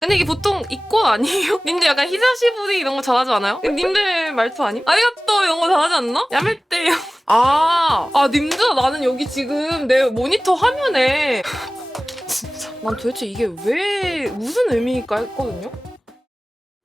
근데 이게 보통 이권 아니에요? 님들 약간 히사시부리 이런 거 잘하지 않아요? 님들 말투 아님? 아리가또 이런 거 잘하지 않나? 야멜떼요. 아, 아 님들 나는 여기 지금 내 모니터 화면에 진짜 난 도대체 이게 왜 무슨 의미일까 했거든요.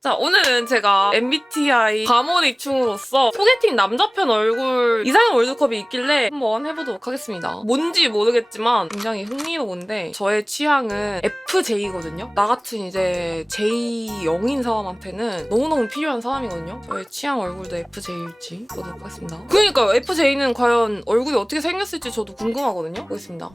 자, 오늘은 제가 MBTI 과몰입충으로서 소개팅 남자편 얼굴 이상형 월드컵이 있길래 한번 해보도록 하겠습니다. 뭔지 모르겠지만 굉장히 흥미로운데 저의 취향은 FJ거든요. 나 같은 이제 J0인 사람한테는 너무너무 필요한 사람이거든요. 저의 취향 얼굴도 FJ일지 보도록 하겠습니다. 그러니까요. FJ는 과연 얼굴이 어떻게 생겼을지 저도 궁금하거든요. 보겠습니다.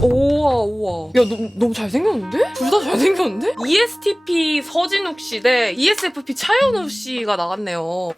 우와 우와. 야 너, 너무 잘생겼는데? 둘 다 잘생겼는데? ESTP 서진욱 씨 대 ESFP 차현우 씨가 나갔네요.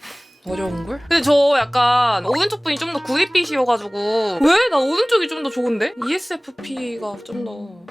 어려운 걸? 근데 저 약간 오른쪽 분이 좀 더 구릿빛이어가지고 왜? 나 오른쪽이 좀 더 좋은데? ESFP가 좀 더...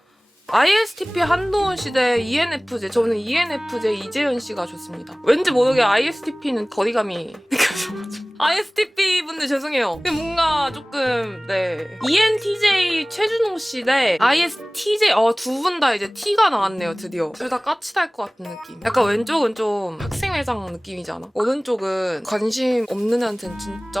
ISTP 한도훈 씨대 ENFJ 저는 E ENFJ 이재현 씨가 좋습니다. 왠지 모르게 ISTP는 거리감이 느껴져가지고 ISTP 분들 죄송해요. 근데 뭔가 조금 네 ENTJ 최준호 씨대 ISTJ 어 두 분 다 이제 T가 나왔네요 드디어 둘 다 까칠할 것 같은 느낌. 약간 왼쪽은 좀 학생회장 느낌이지 않아? 오른쪽은 관심 없는 애한테는 진짜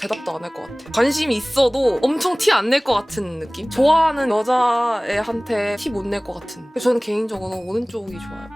대답도 안 할 것 같아. 관심이 있어도 엄청 티 안 낼 것 같은 느낌? 좋아하는 여자애한테 티 못 낼 것 같은. 저는 개인적으로 오른쪽이 좋아요.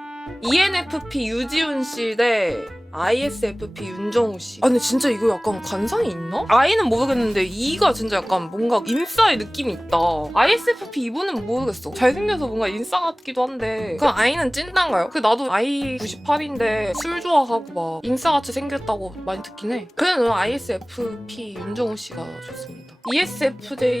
ENFP 유지훈 씨대 ISFP 윤정우 씨. 아 근데 진짜 이거 약간 관상이 있나? I는 모르겠는데 E가 진짜 약간 뭔가 인싸의 느낌이 있다. ISFP 이분은 모르겠어. 잘생겨서 뭔가 인싸 같기도 한데 그럼 I는 찐딴가요? 그 나도 I 98인데 술 좋아하고 막 인싸같이 생겼다고 많이 듣긴 해. 그냥 저는 ISFP 윤정우 씨가 좋습니다. ESFJ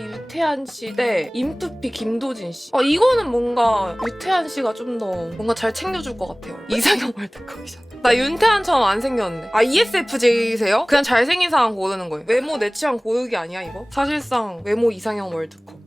유태한 씨 대 인프피 김도진 씨. 아 이거는 뭔가 유태한 씨가 좀 더 뭔가 잘 챙겨줄 것 같아요. 이상형 월드컵이잖아. 나 윤태한처럼 안 생겼는데. 아 ESFJ세요? 그냥 잘생긴 사람 고르는 거예요. 외모 내 취향 고르기 아니야 이거? 사실상 외모 이상형 월드컵.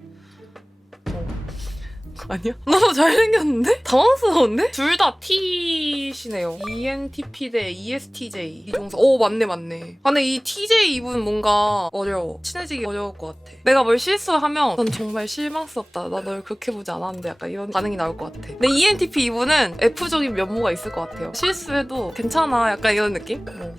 어. 아니야? 너무 잘생겼는데? 당황스러운데? 둘 다 T시네요. ENTP 대 ESTJ. 이종서. 오, 맞네, 맞네. 아, 근데 이 TJ 이분 뭔가 어려워. 친해지기 어려울 것 같아. 내가 뭘 실수하면 넌 정말 실망스럽다. 나 널 그렇게 보지 않았는데 약간 이런 반응이 나올 것 같아. 근데 ENTP 이분은 F적인 면모가 있을 것 같아요. 실수해도 괜찮아. 약간 이런 느낌? 어.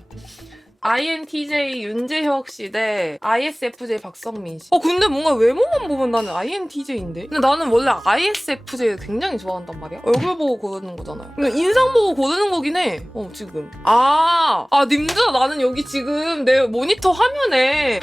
INTJ 윤재혁 씨 대 ISFJ 박성민 씨. 어 근데 뭔가 외모만 보면 나는 INTJ인데. 근데 나는 원래 ISFJ를 굉장히 좋아한단 말이야. 얼굴 보고 고르는 거잖아요. 그러니까 인상 보고 고르는 거긴 해. 어 지금. 아, 아 님들아 나는 여기 지금 내 모니터 화면에.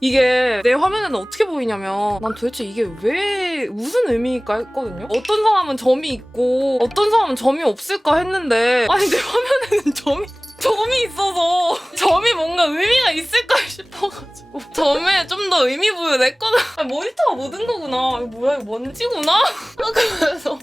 이게 내 화면에는 어떻게 보이냐면 난 도대체 이게 왜 무슨 의미일까 했거든요. 어떤 사람은 점이 있고 어떤 사람은 점이 없을까 했는데 아니 내 화면에는 점이 점이 있어서 점이 뭔가 의미가 있을까 싶어가지고 점에 좀 더 의미 부여냈거든. 아, 모니터가 묻은 거구나. 이거 뭐야 이거 먼지구나. 그래서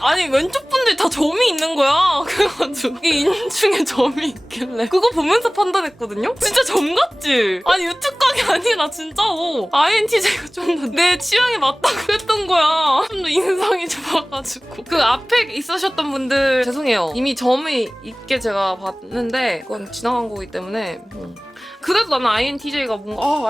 아니 왼쪽 분들 다 점이 있는 거야. 그래가지고 이 인중에 점이 있길래 그거 보면서 판단했거든요. 진짜 점 같지? 아니 유튜브 각이 아니라 진짜로 INTJ가 좀더내 취향에 맞다고 했던 거야. 좀 더 인상이 좋아가지고 그 앞에 있으셨던 분들 죄송해요. 이미 점이 있게 제가 봤는데 그건 지나간 거기 때문에 음. 그래도 나는 INTJ가 뭔가 아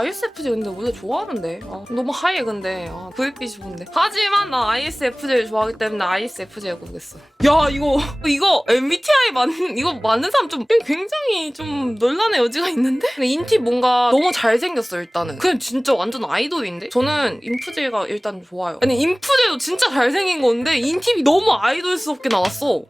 ISFJ 근데 원래 좋아하는데 아, 너무 하얘 근데 아, 구릿빛이 좋은데 하지만 나 ISFJ를 좋아하기 때문에 ISFJ 고르겠어. 야 이거 이거 MBTI 맞는 이거 맞는 사람 좀 굉장히 좀 논란의 여지가 있는데? 인티 뭔가 너무 잘생겼어 일단은. 그냥 진짜 완전 아이돌인데? 저는 인프제가 일단 좋아요. 아니 인프제도 진짜 잘생긴 건데 인팁이 너무 아이돌스럽게 나왔어.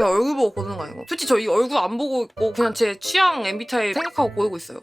야 얼굴 보고 고르는 거 아니고 솔직히 저 이 얼굴 안 보고 있고 그냥 제 취향 MBTI 생각하고 고르고 있어요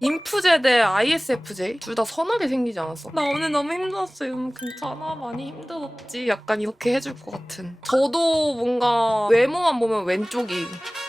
인프제 대 ISFJ 둘 다 선하게 생기지 않았어? 나 오늘 너무 힘들었어 음, 괜찮아? 많이 힘들었지? 약간 이렇게 해줄 것 같은. 저도 뭔가 외모만 보면 왼쪽이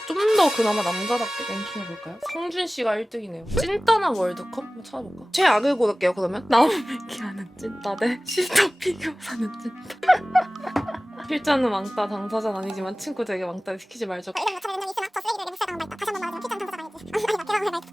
좀 더 그나마 남자답게 랭킹 해볼까요? 성준 씨가 1등이네요. 찐따나 월드컵? 한번 찾아볼까? 최악을 고를게요 그러면. 나무미키 하는 찐따 대 시스터 피규어 사는 찐따. 필자는 왕따 당사자는 아니지만 친구들에게 왕따를 시키지 말자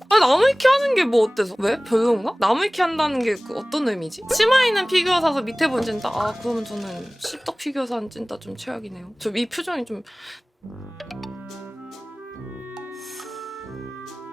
아 나무위키 하는 게 뭐 어때서? 왜? 별론가? 나무위키 한다는 게 그 어떤 의미지? 치마 있는 피규어 사서 밑에 본 찐따 아 그러면 저는 십덕 피규어 사는 찐따 좀 최악이네요 저 이 표정이 좀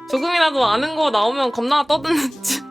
조금이라도 아는 거 나오면 겁나 떠드는 찐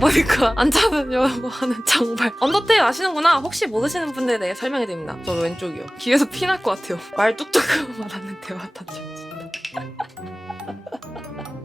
보니까 안 차는 여보 하는 장발. 언더테일 아시는구나. 혹시 모르시는 분들에 대해 설명해 드립니다. 저 왼쪽이요. 귀에서 피 날 것 같아요. 말 뚝뚝 하고 말하는 대화 타죠.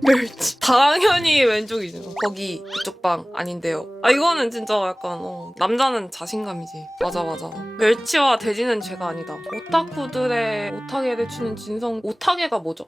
멸치. 당연히 왼쪽이죠. 거기 그쪽 방 아닌데요. 아 이거는 진짜 약간 어, 남자는 자신감이지. 맞아 맞아. 멸치와 돼지는 죄가 아니다. 오타쿠들의 오타게를 추는 진성 오타게가 뭐죠?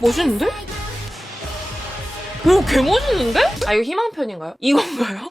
멋있는데? 오, 개 멋있는데? 아, 이거 희망편인가요? 이건가요?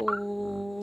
오...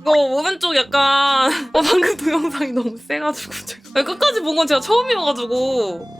이거 오른쪽 약간 어, 방금 동영상이 너무 세가지고 제가 끝까지 본 건 제가 처음이어가지고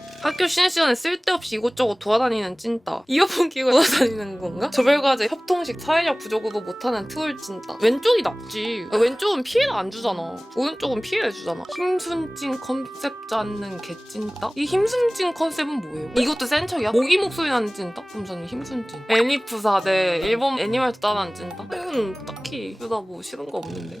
학교 쉬는 시간에 쓸데없이 이곳저곳 돌아다니는 찐따. 이어폰 끼고 돌아다니는 건가? 조별과제 협통식 사회력 부족으로 못하는 트롤 찐따. 왼쪽이 낫지. 아, 왼쪽은 피해를 안 주잖아. 오른쪽은 피해를 주잖아. 힘순찐 컨셉 잡는 개찐따? 이 힘순찐 컨셉은 뭐예요? 이것도 센 척이야? 모기 목소리 나는 찐따? 그럼 저는 힘순찐. 애니프사 대 일본 애니멀 따라하는 찐따? 이건 딱히 그다 뭐 싫은 거 없는데.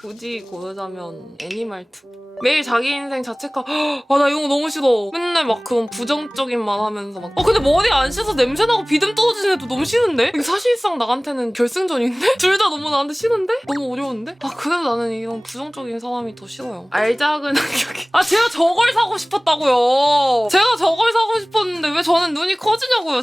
굳이 고르자면 애니멀2. 매일 자기 인생 자책하 아나 이런 거 너무 싫어 맨날 막 그런 부정적인 말 하면서 막어 근데 머리 안 씻어서 냄새나고 비듬 떨어지는 애도 너무 싫은데? 이거 사실상 나한테는 결승전인데? 둘 다 너무 나한테 싫은데? 너무 어려운데? 아 그래도 나는 이런 부정적인 사람이 더 싫어요 알작은 여기 아 제가 저걸 사고 싶었다고요 제가 저걸 사고 싶었는데 왜 저는 눈이 커지냐고요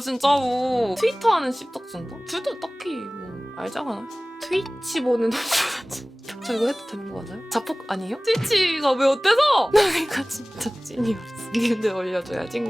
진짜로 트위터 하는 씹덕진다 둘 다 딱히 뭐 알잖아 트위치 보는 저 이거 해도 되는 거 맞아요? 자폭 아니에요? 트위치가 왜 어때서? 그러니까 진짜 찐이었어. 님들 올려줘야지.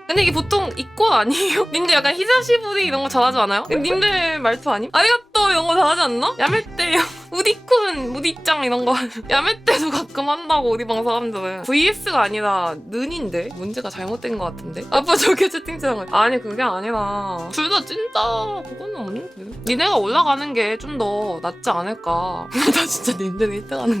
근데 이게 보통 이권 아니에요? 님들 약간 히사시부리 이런 거 잘하지 않아요? 님들 말투 아님? 아리가또 이런 거 잘하지 않나? 야메떼 우디 쿤 우디짱 이런 거 야메떼도 가끔 한다고 우리 방 사람들은. VS가 아니라 는인데? 문제가 잘못된 것 같은데? 아빠 저게 채팅창을. 아니 그게 아니라. 둘 다 찐따 그거는 없는데? 니네가 올라가는 게 좀 더 낫지 않을까? 나 진짜 님들이 1등 하는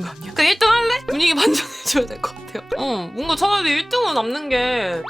거 아니야? 그냥 1등 할래? 분위기 반전해줘야 될 것 같아요. 어 뭔가 차라리 1등은 남는 게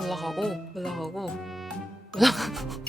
올라가고 올라가고 올라가고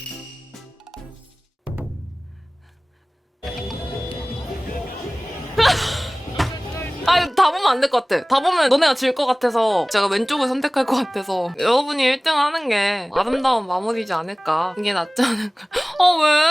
아, 이거 다 보면 안 될 것 같아. 다 보면 너네가 질 것 같아서 제가 왼쪽을 선택할 것 같아서 여러분이 1등 하는 게 아름다운 마무리지 않을까. 이게 낫지 않을까. 어, 왜?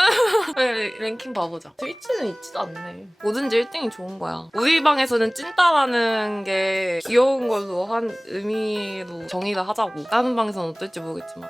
왜 랭킹 봐보자. 트위치는 있지도 않네. 뭐든지 1등이 좋은 거야. 우리 방에서는 찐따라는 게 귀여운 걸로 한 의미로 정의를 하자고. 다른 방에서는 어떨지 모르겠지만.